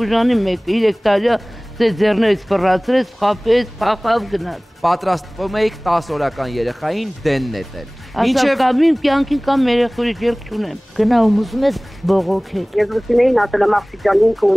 Ուժանի մեկը 3 տարի դե ձեռներից ֆռացրեց, խապեց, փախավ գնաց։ Պատրաստվում էիք 10 օրական երեխային դեն նետել։ Ասա կամ իմ կյանքին կամ երեխորի երկ չունեմ։ Գնամ ուզում ես բողոքեք։ Ես Լուսինեին ասել եմ աղջիկան ինքը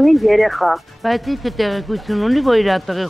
ունի երեխա։ Բայց ինքը տեղեկություն ունի, որ իր տղը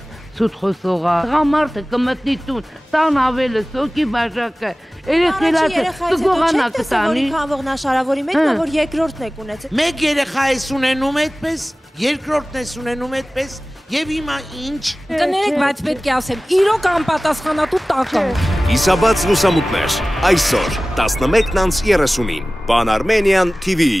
խուժանա, ցույց խոսողա։ Տղամարդը կմտնի տուն, տան ավելը, սոկի բաժակը, երեխերացը կգողանա կտանի։ Քանվողնաշարավորի մեջ նա որ երկրորդն եք ունեցել։ Մեկ երեխա ես ունենում այդպես, երկրորդն ես ունենում այդպես, եւ հիմա ինչ։ Կներեք, բայց պետք է ասեմ, իրոք անպատասխանատու տակա։ Իսաբաց լուսամուտներ այսօր 11:30-ին Պան Արմենիան TV-ի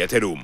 եթերում